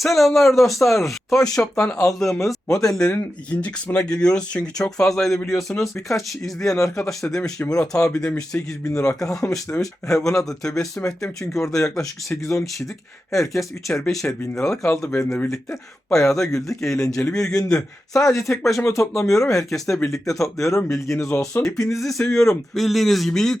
Selamlar dostlar. Toy Shop'tan aldığımız modellerin ikinci kısmına geliyoruz. Çünkü çok fazlaydı biliyorsunuz. Birkaç izleyen arkadaş da demiş ki Murat abi demiş 8 bin lira kalmış demiş. E, Buna da tebessüm ettim. Çünkü orada yaklaşık 8-10 kişiydik. Herkes 3'er 5'er bin liralık aldı benimle birlikte. Bayağı da güldük. Eğlenceli bir gündü. Sadece tek başıma toplamıyorum. Herkesle birlikte topluyorum. Bilginiz olsun. Hepinizi seviyorum. Bildiğiniz gibi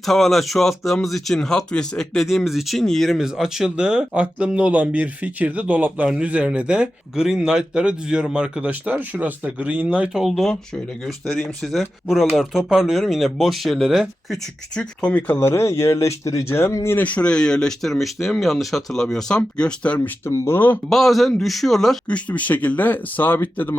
tavana çoğalttığımız için Hot Wheels eklediğimiz için yerimiz açıldı. Aklımda olan bir fikirdi. Dolapların üzerine de Green Knight'ları diziyorum arkadaşlar. Şurası da Green Knight oldu. Şöyle göstereyim size. Buraları toparlıyorum. Yine boş yerlere küçük küçük Tomikaları yerleştireceğim. Yine şuraya yerleştirmiştim. Yanlış hatırlamıyorsam göstermiştim bunu. Bazen düşüyorlar. Güçlü bir şekilde sabitledim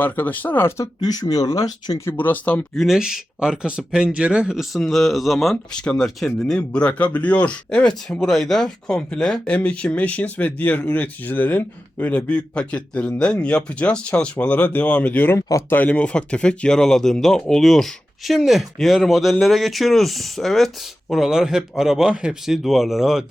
arkadaşlar. Artık düşmüyorlar. Çünkü burası tam güneş. Arkası pencere. ısındığı zaman pişkanlar kendini bırakabiliyor. Evet burayı da komple M2 Machines ve diğer üreticilerin böyle büyük paketlerinden yapacağız. Çalışmalara devam ediyorum. Hatta elimi ufak tefek yaraladığımda oluyor. Şimdi diğer modellere geçiyoruz. Evet buralar hep araba. Hepsi duvarlara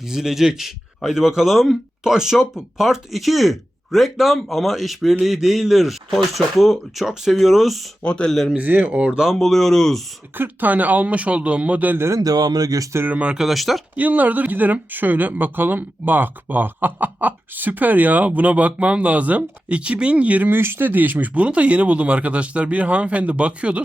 dizilecek. Haydi bakalım. Toy Shop Part 2. Reklam ama işbirliği değildir. Toy Shop'u çok seviyoruz. Modellerimizi oradan buluyoruz. 40 tane almış olduğum modellerin devamını gösteririm arkadaşlar. Yıllardır giderim. Şöyle bakalım. Bak bak. Süper ya. Buna bakmam lazım. 2023'te değişmiş. Bunu da yeni buldum arkadaşlar. Bir hanımefendi bakıyordu.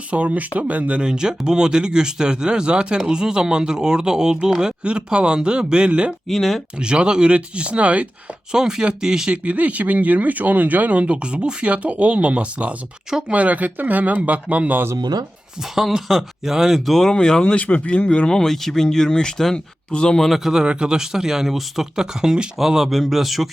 Sormuştu benden önce. Bu modeli gösterdiler. Zaten uzun zamandır orada olduğu ve hırpalandığı belli. Yine Jada üreticisine ait son fiyat değişikliği de 2023 10. ayın 19'u. Bu fiyata olmaması lazım. Çok merak ettim. Hemen bakmam lazım buna. Valla yani doğru mu yanlış mı bilmiyorum ama 2023'ten bu zamana kadar arkadaşlar yani bu stokta kalmış. Valla ben biraz şok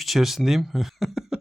içerisindeyim.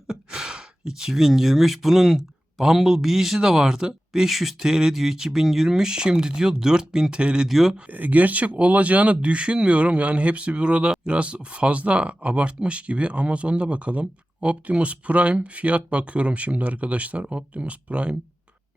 2023 bunun Bumblebee'si de vardı. 500 TL diyor 2023 şimdi diyor 4000 TL diyor. E, gerçek olacağını düşünmüyorum. Yani hepsi burada biraz fazla abartmış gibi. Amazon'da bakalım. Optimus Prime fiyat bakıyorum şimdi arkadaşlar. Optimus Prime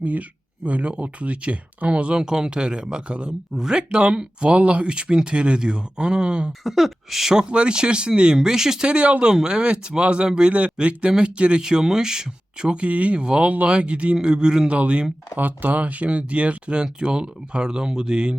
1 böyle 32. Amazon.com.tr bakalım. Reklam. Vallahi 3000 TL diyor. Ana. Şoklar içerisindeyim. 500 TL aldım. Evet bazen böyle beklemek gerekiyormuş. Çok iyi. Vallahi gideyim öbürünü de alayım. Hatta şimdi diğer trend yol pardon bu değil.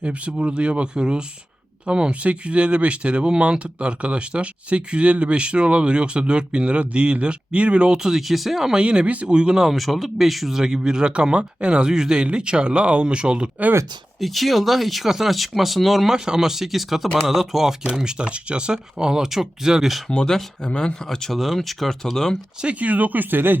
Hepsi buraya bakıyoruz. Tamam 855 TL bu mantıklı arkadaşlar. 855 lira olabilir yoksa 4000 lira değildir. 1 bile 32'si ama yine biz uygun almış olduk. 500 lira gibi bir rakama en az %50 karla almış olduk. Evet 2 yılda 2 katına çıkması normal ama 8 katı bana da tuhaf gelmişti açıkçası. Valla çok güzel bir model. Hemen açalım çıkartalım. 809 TL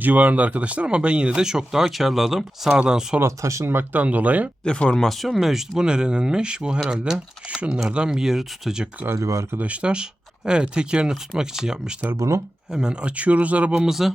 civarında arkadaşlar ama ben yine de çok daha karladım. Sağdan sola taşınmaktan dolayı deformasyon mevcut. Bu nereninmiş? Bu herhalde şunlardan bir yeri tutacak galiba arkadaşlar. Evet tekerini tutmak için yapmışlar bunu. Hemen açıyoruz arabamızı.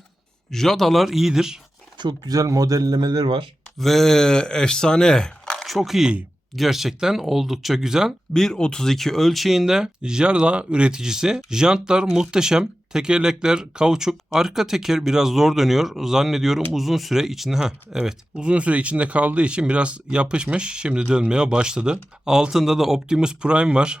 Jadalar iyidir. Çok güzel modellemeler var. Ve efsane. Çok iyi. Gerçekten oldukça güzel. 1.32 ölçeğinde Jada üreticisi. Jantlar muhteşem. Tekerlekler kauçuk. Arka teker biraz zor dönüyor. Zannediyorum uzun süre içinde. Heh, evet. Uzun süre içinde kaldığı için biraz yapışmış. Şimdi dönmeye başladı. Altında da Optimus Prime var.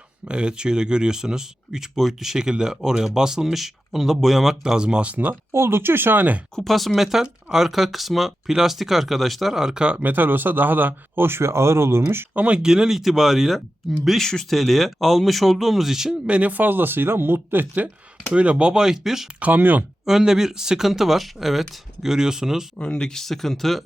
Evet şöyle görüyorsunuz. 3 boyutlu şekilde oraya basılmış. Onu da boyamak lazım aslında. Oldukça şahane. Kupası metal. Arka kısmı plastik arkadaşlar. Arka metal olsa daha da hoş ve ağır olurmuş. Ama genel itibariyle 500 TL'ye almış olduğumuz için beni fazlasıyla mutlu etti. Böyle baba ait bir kamyon. Önde bir sıkıntı var. Evet görüyorsunuz. Öndeki sıkıntı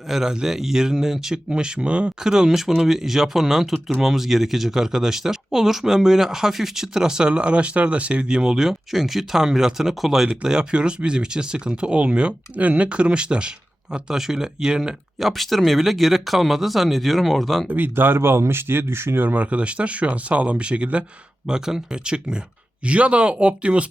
herhalde yerinden çıkmış mı? Kırılmış. Bunu bir Japonla tutturmamız gerekecek arkadaşlar. Olur. Ben böyle hafif çıtır hasarlı araçlar da sevdiğim oluyor. Çünkü tamiratını kolaylıkla yapıyoruz. Bizim için sıkıntı olmuyor. Önünü kırmışlar. Hatta şöyle yerine yapıştırmaya bile gerek kalmadı zannediyorum. Oradan bir darbe almış diye düşünüyorum arkadaşlar. Şu an sağlam bir şekilde bakın çıkmıyor. Jada Optimus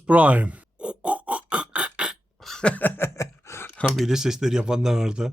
Prime. Böyle sesler yapanlar vardı.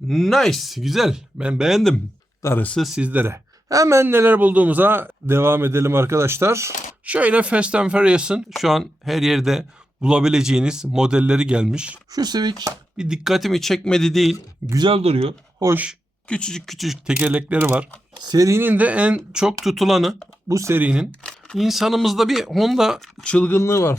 Nice. Güzel. Ben beğendim. Darısı sizlere. Hemen neler bulduğumuza devam edelim arkadaşlar. Şöyle Fast and Furious'ın şu an her yerde bulabileceğiniz modelleri gelmiş. Şu Civic bir dikkatimi çekmedi değil. Güzel duruyor. Hoş. Küçücük küçücük tekerlekleri var. Serinin de en çok tutulanı bu serinin. İnsanımızda bir Honda çılgınlığı var.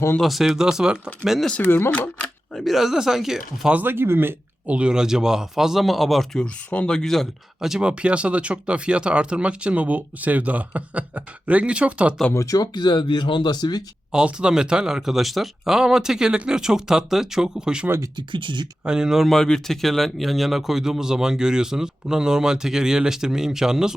Honda sevdası var. Ben de seviyorum ama hani biraz da sanki fazla gibi mi oluyor acaba? Fazla mı abartıyoruz? Honda güzel. Acaba piyasada çok da fiyatı artırmak için mi bu sevda? Rengi çok tatlı ama çok güzel bir Honda Civic. Altı da metal arkadaşlar. Ama tekerlekler çok tatlı. Çok hoşuma gitti. Küçücük. Hani normal bir tekerle yan yana koyduğumuz zaman görüyorsunuz. Buna normal teker yerleştirme imkanınız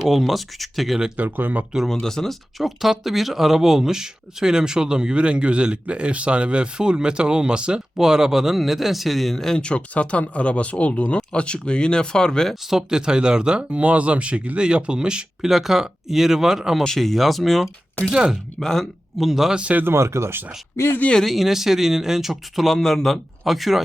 olmaz. Küçük tekerlekler koymak durumundasınız. Çok tatlı bir araba olmuş. Söylemiş olduğum gibi rengi özellikle efsane ve full metal olması bu arabanın neden serinin en çok satan arabası olduğunu açıklıyor. Yine far ve stop detaylarda muazzam şekilde yapılmış. Plaka yeri var ama şey yazmıyor. Güzel. Ben bunu da sevdim arkadaşlar. Bir diğeri yine serinin en çok tutulanlarından Acura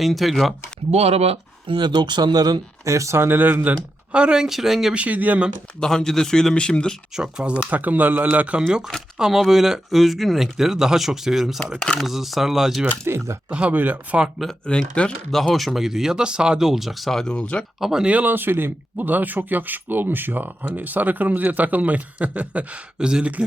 Integra. Bu araba yine 90'ların efsanelerinden. Ha renk renge bir şey diyemem. Daha önce de söylemişimdir. Çok fazla takımlarla alakam yok. Ama böyle özgün renkleri daha çok seviyorum. Sarı, kırmızı, sarı lacivert değil de. Daha böyle farklı renkler daha hoşuma gidiyor. Ya da sade olacak, sade olacak. Ama ne yalan söyleyeyim. Bu da çok yakışıklı olmuş ya. Hani sarı kırmızıya takılmayın. Özellikle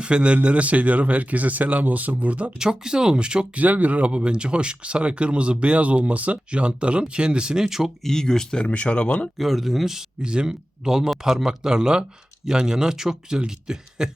fenerlere söylüyorum. Herkese selam olsun buradan. Çok güzel olmuş. Çok güzel bir araba bence. Hoş. Sarı, kırmızı, beyaz olması jantların kendisini çok iyi göstermiş arabanın. Gördüğünüz bizim dolma parmaklarla yan yana çok güzel gitti.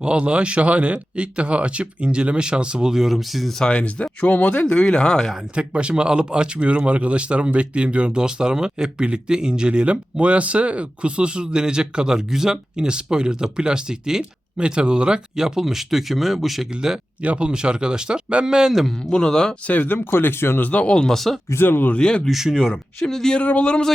Vallahi şahane. İlk defa açıp inceleme şansı buluyorum sizin sayenizde. Çoğu model de öyle ha yani. Tek başıma alıp açmıyorum arkadaşlarımı bekleyeyim diyorum dostlarımı. Hep birlikte inceleyelim. Boyası kusursuz denecek kadar güzel. Yine spoiler da plastik değil metal olarak yapılmış dökümü bu şekilde yapılmış arkadaşlar. Ben beğendim. Bunu da sevdim. Koleksiyonunuzda olması güzel olur diye düşünüyorum. Şimdi diğer arabalarımıza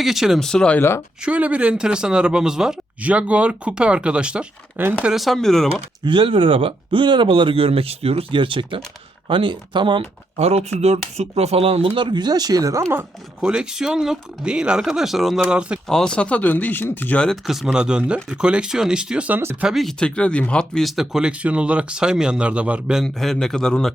geçelim sırayla. Şöyle bir enteresan arabamız var. Jaguar Coupe arkadaşlar. Enteresan bir araba. Güzel bir araba. Böyle arabaları görmek istiyoruz gerçekten. Hani tamam R34, Supra falan bunlar güzel şeyler ama koleksiyonluk değil arkadaşlar. Onlar artık al sata döndü. işin ticaret kısmına döndü. E, koleksiyon istiyorsanız e, tabii ki tekrar diyeyim Hot Wheels'te koleksiyon olarak saymayanlar da var. Ben her ne kadar ona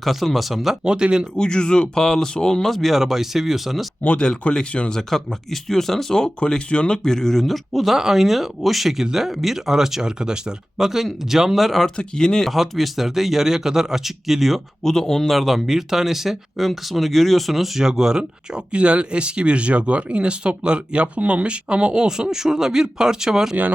katılmasam da modelin ucuzu pahalısı olmaz. Bir arabayı seviyorsanız model koleksiyonunuza katmak istiyorsanız o koleksiyonluk bir üründür. Bu da aynı o şekilde bir araç arkadaşlar. Bakın camlar artık yeni Hot Wheels'lerde yarıya kadar açık geliyor. Bu da onlardan bir tanesi. Ön kısmını görüyorsunuz Jaguar'ın. Çok güzel eski bir Jaguar. Yine stoplar yapılmamış ama olsun. Şurada bir parça var. Yani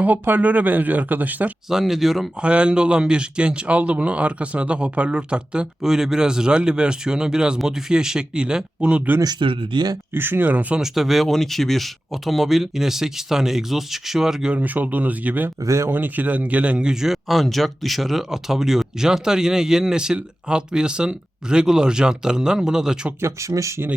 hoparlöre benziyor arkadaşlar. Zannediyorum hayalinde olan bir genç aldı bunu. Arkasına da hoparlör taktı. Böyle biraz rally versiyonu biraz modifiye şekliyle bunu dönüştürdü diye düşünüyorum. Sonuçta V12 bir otomobil. Yine 8 tane egzoz çıkışı var görmüş olduğunuz gibi. V12'den gelen gücü ancak dışarı atabiliyor. Jantlar yine yeni nesil Hot Wheels'ın regular jantlarından buna da çok yakışmış. Yine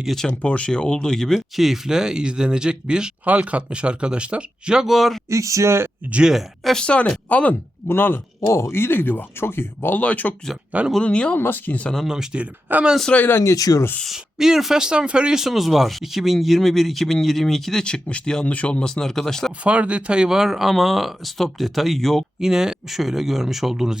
geçen Porsche'ye olduğu gibi keyifle izlenecek bir hal katmış arkadaşlar. Jaguar XJC. Efsane. Alın. Bunu alın. Oh iyi de gidiyor bak. Çok iyi. Vallahi çok güzel. Yani bunu niye almaz ki insan anlamış değilim. Hemen sırayla geçiyoruz. Bir Fast and Furious'umuz var. 2021-2022'de çıkmıştı yanlış olmasın arkadaşlar. Far detayı var ama stop detayı yok. Yine şöyle görmüş olduğunuz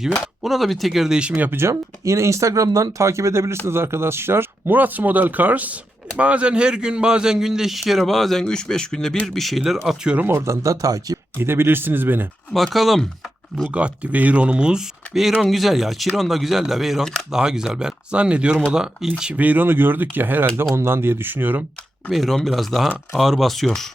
gibi. Buna da bir teker değişimi yapacağım. Yine Instagram'dan takip edebilirsiniz arkadaşlar. Murat Model Cars. Bazen her gün bazen günde iki kere bazen 3-5 günde bir bir şeyler atıyorum. Oradan da takip edebilirsiniz beni. Bakalım. Bugatti Veyron'umuz. Veyron güzel ya. Chiron da güzel de Veyron daha güzel. Ben zannediyorum o da ilk Veyron'u gördük ya herhalde ondan diye düşünüyorum. Veyron biraz daha ağır basıyor.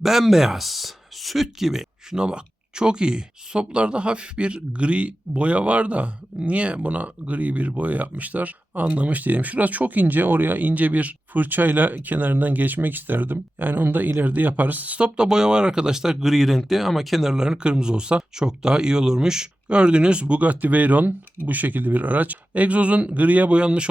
Bembeyaz. Süt gibi. Şuna bak. Çok iyi. Stoplarda hafif bir gri boya var da niye buna gri bir boya yapmışlar anlamış değilim. Şurası çok ince oraya ince bir fırçayla kenarından geçmek isterdim. Yani onu da ileride yaparız. Stopta boya var arkadaşlar gri renkli ama kenarlarını kırmızı olsa çok daha iyi olurmuş. Gördüğünüz Bugatti Veyron bu şekilde bir araç. Egzozun griye boyanmış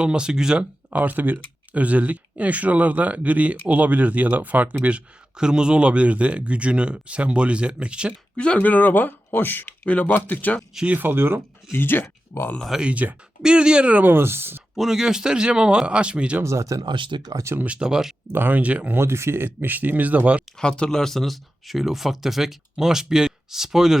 olması güzel. Artı bir özellik. Yine şuralarda gri olabilirdi ya da farklı bir kırmızı olabilirdi gücünü sembolize etmek için. Güzel bir araba. Hoş. Böyle baktıkça keyif alıyorum. İyice. Vallahi iyice. Bir diğer arabamız. Bunu göstereceğim ama açmayacağım. Zaten açtık. Açılmış da var. Daha önce modifiye etmişliğimiz de var. Hatırlarsınız şöyle ufak tefek marş bir spoiler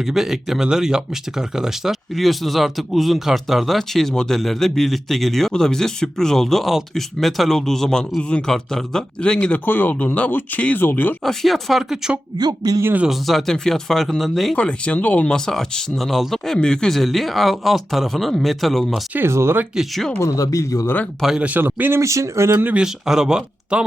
gibi eklemeler yapmıştık arkadaşlar. Biliyorsunuz artık uzun kartlarda chase modelleri de birlikte geliyor. Bu da bize sürpriz oldu. Alt üst metal olduğu zaman uzun kartlarda rengi de koyu olduğunda bu chase oluyor. Ha, fiyat farkı çok yok bilginiz olsun. Zaten fiyat farkından değil koleksiyonda olması açısından aldım. En büyük özelliği al- alt tarafının metal olması. Chase olarak geçiyor. Bunu da bilgi olarak paylaşalım. Benim için önemli bir araba. Dumb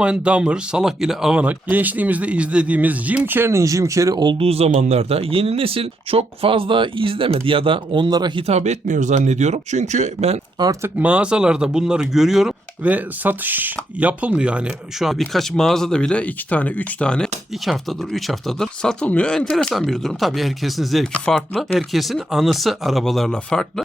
and Dumber, Salak ile Avanak. Gençliğimizde izlediğimiz Jim Carrey'nin Jim Carrey olduğu zamanlarda yeni nesil çok fazla izlemedi ya da onlara hitap etmiyor zannediyorum. Çünkü ben artık mağazalarda bunları görüyorum ve satış yapılmıyor. Yani şu an birkaç mağazada bile iki tane, üç tane, iki haftadır, üç haftadır satılmıyor. Enteresan bir durum. Tabii herkesin zevki farklı. Herkesin anısı arabalarla farklı.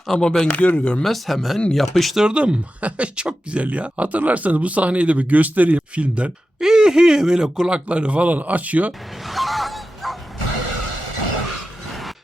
Ama ben görür görmez hemen yapıştırdım. Çok güzel ya. Hatırlarsanız bu sahneyi de bir göstereyim filmden. İyi böyle kulaklarını falan açıyor.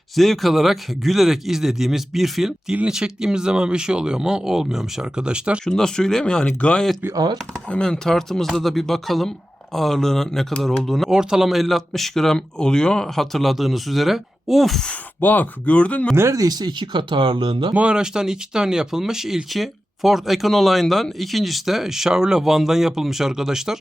Zevk alarak, gülerek izlediğimiz bir film. Dilini çektiğimiz zaman bir şey oluyor mu? Olmuyormuş arkadaşlar. Şunu da söyleyeyim yani gayet bir ağır. Hemen tartımızda da bir bakalım ağırlığına ne kadar olduğunu. Ortalama 50-60 gram oluyor hatırladığınız üzere. Uf bak gördün mü? Neredeyse iki kat ağırlığında. Bu araçtan iki tane yapılmış. İlki Ford Econoline'dan ikincisi de Chevrolet Van'dan yapılmış arkadaşlar.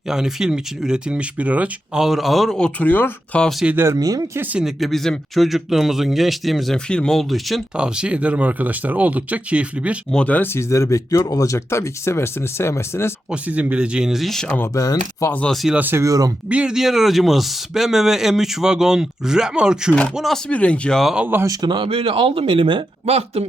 Yani film için üretilmiş bir araç. Ağır ağır oturuyor. Tavsiye eder miyim? Kesinlikle bizim çocukluğumuzun, gençliğimizin film olduğu için tavsiye ederim arkadaşlar. Oldukça keyifli bir model sizleri bekliyor olacak. Tabii ki seversiniz, sevmezsiniz. O sizin bileceğiniz iş ama ben fazlasıyla seviyorum. Bir diğer aracımız BMW M3 Wagon Remorque. Bu nasıl bir renk ya? Allah aşkına böyle aldım elime. Baktım,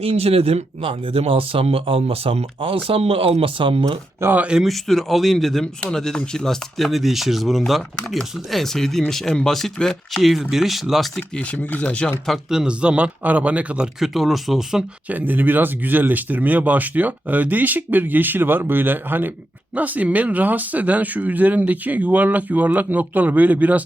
inceledim. Lan dedim alsam mı, almasam mı? Alsam mı almasam mı? Ya M3'tür alayım dedim. Sonra dedim ki lastiklerini değiştiririz bunun da. Biliyorsunuz en sevdiğim iş en basit ve keyifli bir iş. Lastik değişimi güzel. Jant taktığınız zaman araba ne kadar kötü olursa olsun kendini biraz güzelleştirmeye başlıyor. Ee, değişik bir yeşil var böyle hani nasıl diyeyim beni rahatsız eden şu üzerindeki yuvarlak yuvarlak noktalar böyle biraz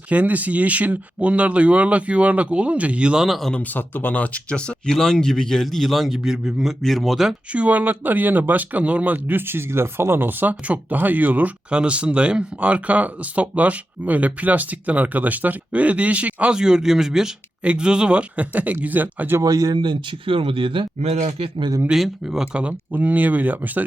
kendisi yeşil bunlar da yuvarlak yuvarlak olunca yılanı anımsattı bana açıkçası. Yılan gibi geldi yılan gibi bir, bir, bir model. Şu yuvarlaklar yerine başka normal düz çizgiler falan olsa çok daha iyi olur. Kanısındayım. Arka stoplar böyle plastikten arkadaşlar. Böyle değişik az gördüğümüz bir egzozu var. Güzel. Acaba yerinden çıkıyor mu diye de merak etmedim değil. Bir bakalım. Bunu niye böyle yapmışlar?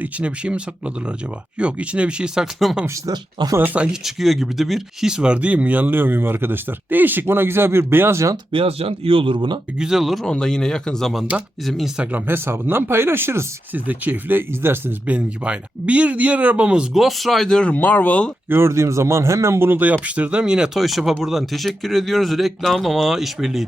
İçine bir şey mi sakladılar acaba? Yok içine bir şey saklamamışlar. Ama sanki çıkıyor gibi de bir his var değil mi? Yanılıyor muyum arkadaşlar? Değişik. Buna güzel bir beyaz jant. Beyaz jant iyi olur buna. Güzel olur. Onu da yine yakın zamanda bizim Instagram hesabından paylaşırız. Siz de keyifle izlersiniz benim gibi aynı. Bir diğer arabamız Ghost Rider Marvel. Gördüğüm zaman hemen bunu da yapıştırdım. Yine Toy Shop'a buradan teşekkür ediyoruz. Reklam ama işbirliği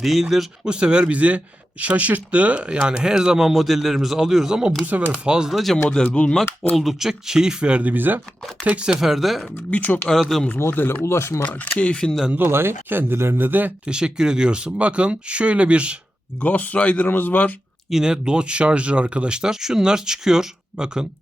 değildir. Bu sefer bizi şaşırttı. Yani her zaman modellerimizi alıyoruz ama bu sefer fazlaca model bulmak oldukça keyif verdi bize. Tek seferde birçok aradığımız modele ulaşma keyfinden dolayı kendilerine de teşekkür ediyorsun. Bakın şöyle bir Ghost Rider'ımız var. Yine Dodge Charger arkadaşlar. Şunlar çıkıyor. Bakın.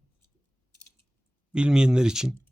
Bilmeyenler için.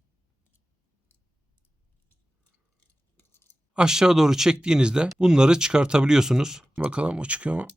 Aşağı doğru çektiğinizde bunları çıkartabiliyorsunuz. Bakalım o çıkıyor mu?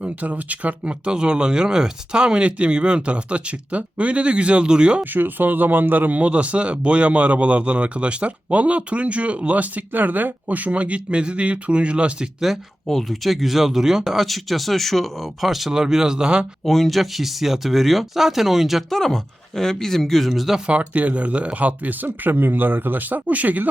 Ön tarafı çıkartmakta zorlanıyorum. Evet tahmin ettiğim gibi ön tarafta çıktı. Böyle de güzel duruyor. Şu son zamanların modası boyama arabalardan arkadaşlar. Vallahi turuncu lastikler de hoşuma gitmedi değil. Turuncu lastik de oldukça güzel duruyor. Açıkçası şu parçalar biraz daha oyuncak hissiyatı veriyor. Zaten oyuncaklar ama e, bizim gözümüzde farklı yerlerde Hot Wheels'ın premiumlar arkadaşlar. Bu şekilde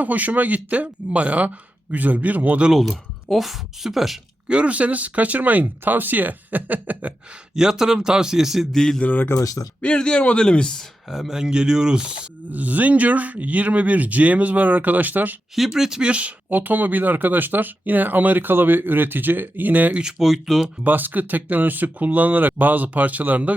hoşuma gitti. Bayağı güzel bir model oldu. Of süper. Görürseniz kaçırmayın. Tavsiye. Yatırım tavsiyesi değildir arkadaşlar. Bir diğer modelimiz. Hemen geliyoruz. Zinger 21C'miz var arkadaşlar. Hibrit bir otomobil arkadaşlar. Yine Amerikalı bir üretici. Yine 3 boyutlu baskı teknolojisi kullanarak bazı parçalarında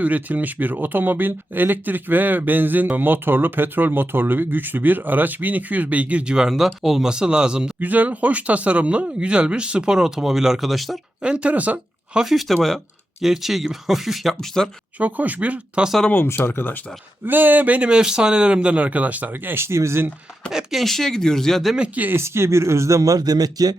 üretilmiş bir otomobil. Elektrik ve benzin motorlu, petrol motorlu bir güçlü bir araç. 1200 beygir civarında olması lazım. Güzel, hoş tasarımlı, güzel bir spor otomobil arkadaşlar. Enteresan. Hafif de baya gerçeği gibi hafif yapmışlar. Çok hoş bir tasarım olmuş arkadaşlar. Ve benim efsanelerimden arkadaşlar. Gençliğimizin hep gençliğe gidiyoruz ya. Demek ki eskiye bir özlem var. Demek ki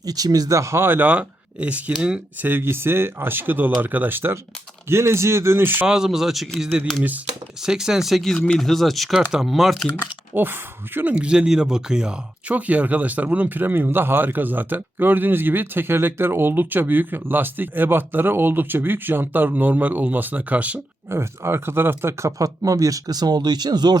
içimizde hala eskinin sevgisi, aşkı dolu arkadaşlar. Geleceğe dönüş ağzımız açık izlediğimiz 88 mil hıza çıkartan Martin Of şunun güzelliğine bakın ya. Çok iyi arkadaşlar. Bunun premium da harika zaten. Gördüğünüz gibi tekerlekler oldukça büyük. Lastik ebatları oldukça büyük. Jantlar normal olmasına karşın. Evet arka tarafta kapatma bir kısım olduğu için zor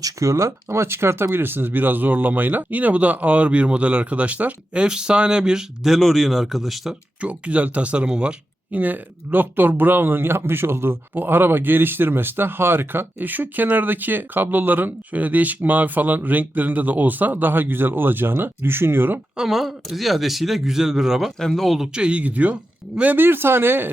çıkıyorlar. Ama çıkartabilirsiniz biraz zorlamayla. Yine bu da ağır bir model arkadaşlar. Efsane bir DeLorean arkadaşlar. Çok güzel tasarımı var. Yine Dr. Brown'un yapmış olduğu bu araba geliştirmesi de harika. E şu kenardaki kabloların şöyle değişik mavi falan renklerinde de olsa daha güzel olacağını düşünüyorum. Ama ziyadesiyle güzel bir araba. Hem de oldukça iyi gidiyor. Ve bir tane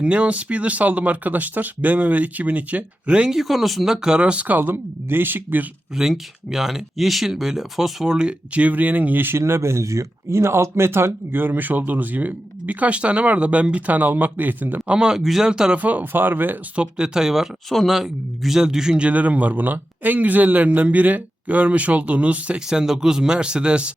Neon Speeder aldım arkadaşlar. BMW 2002. Rengi konusunda kararsız kaldım. Değişik bir renk yani. Yeşil böyle fosforlu cevriyenin yeşiline benziyor. Yine alt metal görmüş olduğunuz gibi. Birkaç tane var da ben bir tane almakla yetindim. Ama güzel tarafı far ve stop detayı var. Sonra güzel düşüncelerim var buna. En güzellerinden biri görmüş olduğunuz 89 Mercedes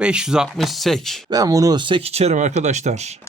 560 SEK. Ben bunu SEK içerim arkadaşlar.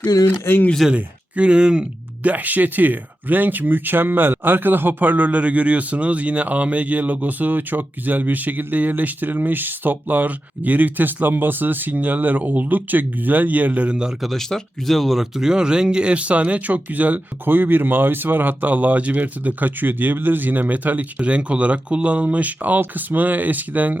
Günün en güzeli. Günün dehşeti. Renk mükemmel. Arkada hoparlörleri görüyorsunuz. Yine AMG logosu çok güzel bir şekilde yerleştirilmiş. Stoplar, geri vites lambası, sinyaller oldukça güzel yerlerinde arkadaşlar. Güzel olarak duruyor. Rengi efsane. Çok güzel. Koyu bir mavisi var. Hatta laciverti de kaçıyor diyebiliriz. Yine metalik renk olarak kullanılmış. Alt kısmı eskiden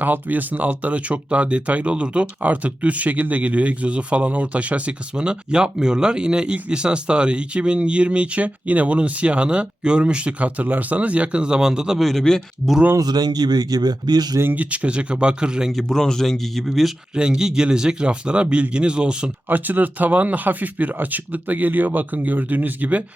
Hot Wheels'ın altları çok daha detaylı olurdu. Artık düz şekilde geliyor. Egzozu falan orta şasi kısmını yapmıyorlar. Yine ilk lisans tarihi 2022. Yine bunun siyahını görmüştük hatırlarsanız. Yakın zamanda da böyle bir bronz rengi gibi, gibi bir rengi çıkacak. Bakır rengi, bronz rengi gibi bir rengi gelecek raflara bilginiz olsun. Açılır tavan hafif bir açıklıkla geliyor. Bakın gördüğünüz gibi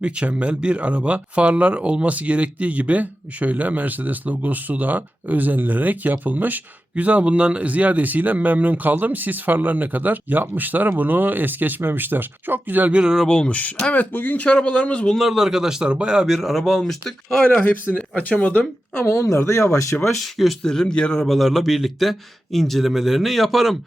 mükemmel bir araba. Farlar olması gerektiği gibi şöyle Mercedes logosu da özenilerek yapılmış. Güzel bundan ziyadesiyle memnun kaldım. Sis farlarına kadar yapmışlar bunu es geçmemişler. Çok güzel bir araba olmuş. Evet bugünkü arabalarımız bunlardı arkadaşlar. Baya bir araba almıştık. Hala hepsini açamadım ama onları da yavaş yavaş gösteririm. Diğer arabalarla birlikte incelemelerini yaparım.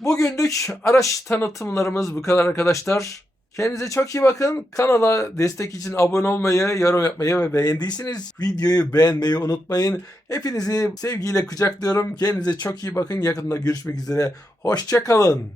Bugünlük araç tanıtımlarımız bu kadar arkadaşlar. Kendinize çok iyi bakın. Kanala destek için abone olmayı, yorum yapmayı ve beğendiyseniz videoyu beğenmeyi unutmayın. Hepinizi sevgiyle kucaklıyorum. Kendinize çok iyi bakın. Yakında görüşmek üzere. Hoşçakalın.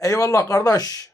Eyvallah kardeş.